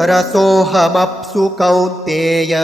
रसोऽहमप्सु कौन्तेय।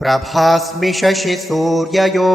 प्रभास्मि शशिसूर्ययो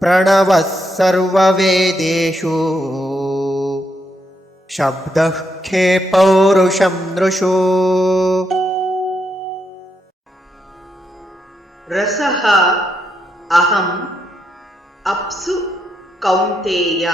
प्रणवः सर्ववेदेषु। शब्दः खे पौरुषं नृषु। रसः अहम् अप्सु कौन्तेय।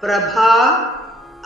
प्रभा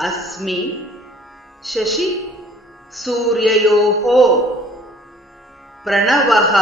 अस्मि शशि सूर्ययोः प्रणवः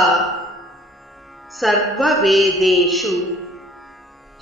सर्ववेदेषु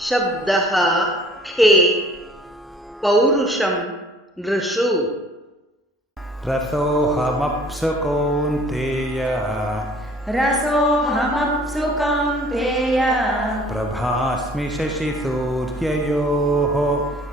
शब्दः खे पौरुषं नृषु। रसोऽहमप्सु कौन्तेय रसोऽहमप्सु कौन्तेय प्रभास्मि शशिसूर्ययोः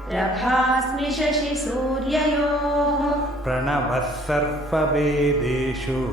प्रभास्मि शशिसूर्ययोः प्रणवः सर्ववेदेषु।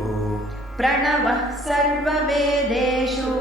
प्रणवः सर्ववेदेषु।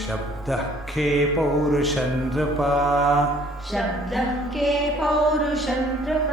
शब्दः खे पौरुषं नृपा। शब्दः के पौरुषन्द्रुप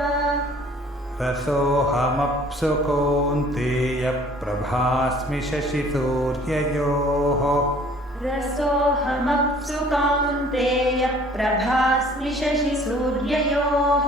रसोऽहमप्सु कौन्तेय प्रभास्मि शशिसूर्ययोः रसोऽहमप्सु कौन्तेय प्रभास्मि शशिसूर्ययोः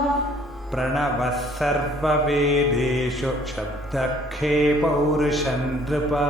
प्रणवः सर्ववेदेषु शब्दखे पौरुषं नृपा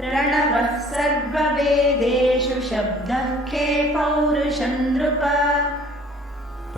प्रणवः सर्ववेदेषु शब्दः के पौरुषन्द्रुप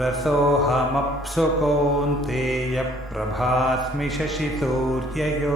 रसोऽहमप्सु कौन्तेय प्रभास्मि शशिसूर्ययोः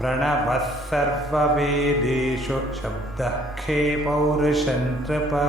प्रणवः सर्ववेदेषु शब्दः खे पौरुषं नृपा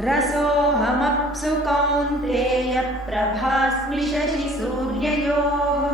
रसोऽहमप्सु कौन्तेय प्रभास्मि शशिसूर्ययोः।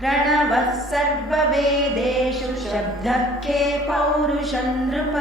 प्रणवः सर्ववेदेषु शब्दः के पौरुषन्द्रुप